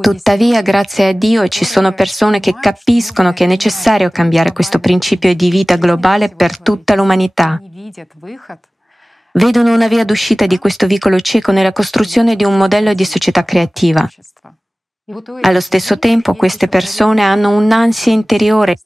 Tuttavia, grazie a Dio, ci sono persone che capiscono che è necessario cambiare questo principio di vita globale per tutta l'umanità. Vedono una via d'uscita di questo vicolo cieco nella costruzione di un modello di società creativa. Allo stesso tempo, queste persone hanno un'ansia interiore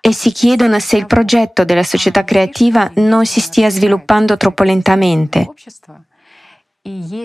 e si chiedono se il progetto della società creativa non si stia sviluppando troppo lentamente.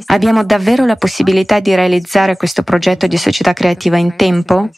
Abbiamo davvero la possibilità di realizzare questo progetto di società creativa in tempo?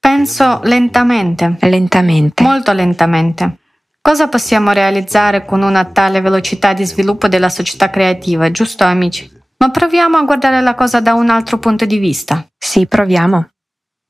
Penso lentamente. Lentamente. Molto lentamente. Cosa possiamo realizzare con una tale velocità di sviluppo della società creativa, giusto amici? Ma proviamo a guardare la cosa da un altro punto di vista. Sì, proviamo.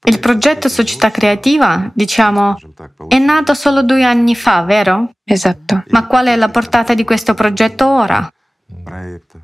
Il progetto Società Creativa, diciamo, è nato solo due anni fa, vero? Esatto. Ma qual è la portata di questo progetto ora?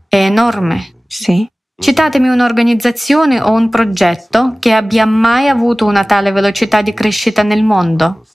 È enorme. Sì. Citatemi un'organizzazione o un progetto che abbia mai avuto una tale velocità di crescita nel mondo.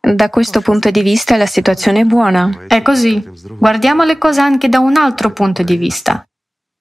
Da questo punto di vista la situazione è buona. È così. Guardiamo le cose anche da un altro punto di vista.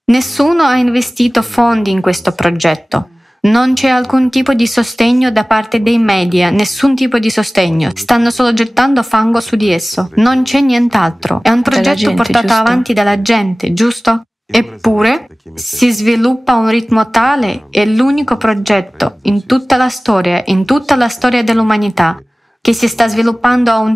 Nessuno ha investito fondi in questo progetto. Non c'è alcun tipo di sostegno da parte dei media, nessun tipo di sostegno. Stanno solo gettando fango su di esso. Non c'è nient'altro. È un progetto gente, portato giusto? avanti dalla gente, giusto? Eppure si sviluppa a un ritmo tale, è l'unico progetto in tutta la storia, in tutta la storia dell'umanità, che si sta sviluppando a un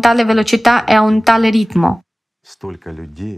tale velocità e a un tale ritmo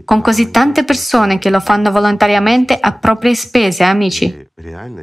con così tante persone che lo fanno volontariamente a proprie spese, amici,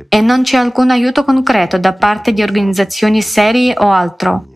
e non c'è alcun aiuto concreto da parte di organizzazioni serie o altro.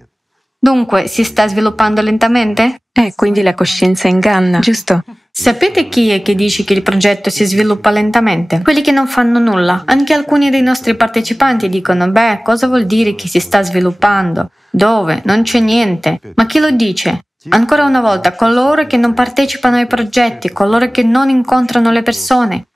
Dunque, si sta sviluppando lentamente? Eh, quindi la coscienza inganna, giusto? Sapete chi è che dice che il progetto si sviluppa lentamente? Quelli che non fanno nulla. Anche alcuni dei nostri partecipanti dicono, beh, cosa vuol dire che si sta sviluppando? Dove? Non c'è niente. Ma chi lo dice? Ancora una volta, coloro che non partecipano ai progetti, coloro che non incontrano le persone.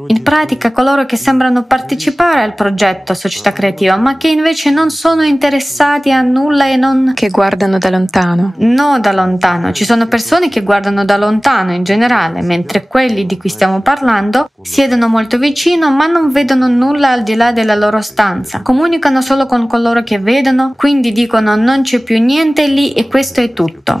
In pratica, coloro che sembrano partecipare al progetto Società Creativa, ma che invece non sono interessati a nulla e non... Che guardano da lontano. No, da lontano. Ci sono persone che guardano da lontano in generale, mentre quelli di cui stiamo parlando siedono molto vicino ma non vedono nulla al di là della loro stanza. Comunicano solo con coloro che vedono, quindi dicono non c'è più niente lì e questo è tutto.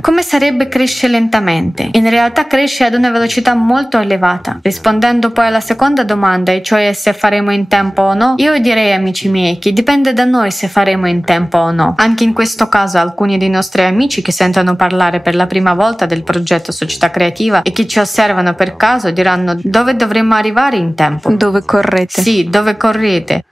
Come sarebbe cresce lentamente? In realtà cresce ad una velocità molto elevata. Rispondendo poi alla seconda domanda, e cioè se faremo in tempo o no, io direi amici miei che dipende da noi se faremo in tempo o no. Anche in questo caso alcuni dei nostri amici che sentono parlare per la prima volta del progetto Società Creativa e che ci osservano per caso diranno dove dovremmo arrivare in tempo. Dove correte? Sì, dove correte?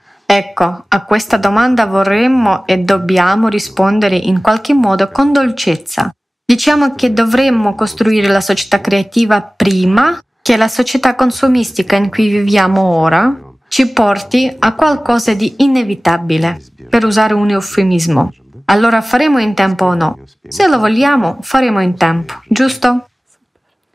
Ecco, a questa domanda vorremmo e dobbiamo rispondere in qualche modo con dolcezza. Diciamo che dovremmo costruire la società creativa prima che la società consumistica in cui viviamo ora ci porti a qualcosa di inevitabile, per usare un eufemismo. Allora faremo in tempo o no? Se lo vogliamo, faremo in tempo, giusto?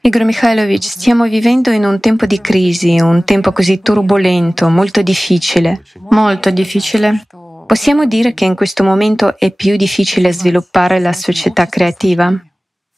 Igor Mikhailovich, stiamo vivendo in un tempo di crisi, un tempo così turbolento, molto difficile. Molto difficile. Possiamo dire che in questo momento è più difficile sviluppare la società creativa?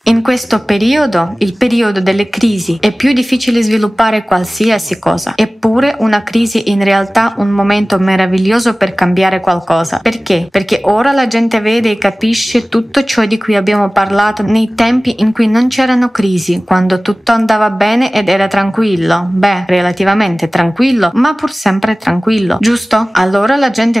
In questo periodo, il periodo delle crisi, è più difficile sviluppare qualsiasi cosa. Eppure una crisi è in realtà un momento meraviglioso per cambiare qualcosa. Perché? Perché ora la gente vede e capisce tutto ciò di cui abbiamo parlato nei tempi in cui non c'erano crisi, quando tutto andava bene ed era tranquillo. Beh, relativamente tranquillo, ma pur sempre tranquillo, giusto? Allora la gente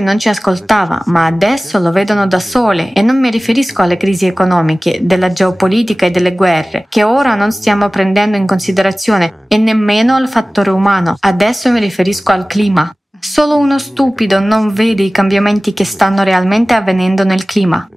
non ci ascoltava, ma adesso lo vedono da sole e non mi riferisco alle crisi economiche, della geopolitica e delle guerre, che ora non stiamo prendendo in considerazione, e nemmeno al fattore umano. Adesso mi riferisco al clima. Solo uno stupido non vede i cambiamenti che stanno realmente avvenendo nel clima.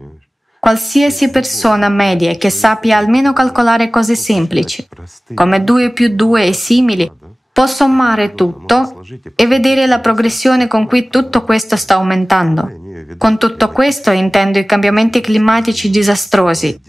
Qualsiasi persona media che sappia almeno calcolare cose semplici, come 2 più 2 e simili, può sommare tutto e vedere la progressione con cui tutto questo sta aumentando. Con tutto questo intendo i cambiamenti climatici disastrosi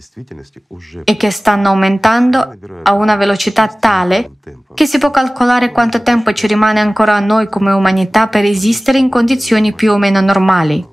e che stanno aumentando a una velocità tale che si può calcolare quanto tempo ci rimane ancora a noi come umanità per esistere in condizioni più o meno normali.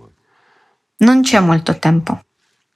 Non c'è molto tempo.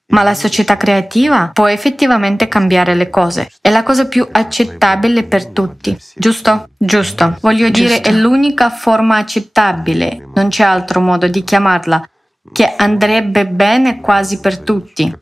Ma la società creativa può effettivamente cambiare le cose. È la cosa più accettabile per tutti, giusto? Giusto. Voglio giusto. dire, è l'unica forma accettabile, non c'è altro modo di chiamarla che andrebbe bene quasi per tutti.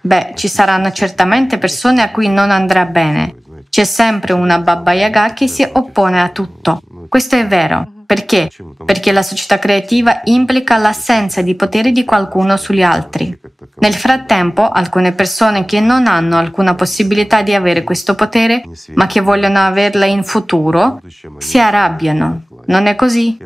Beh, ci saranno certamente persone a cui non andrà bene. C'è sempre una Baba Yaga che si oppone a tutto. Questo è vero. Perché? Perché la società creativa implica l'assenza di potere di qualcuno sugli altri. Nel frattempo, alcune persone che non hanno alcuna possibilità di avere questo potere, ma che vogliono averla in futuro, si arrabbiano. Non è così?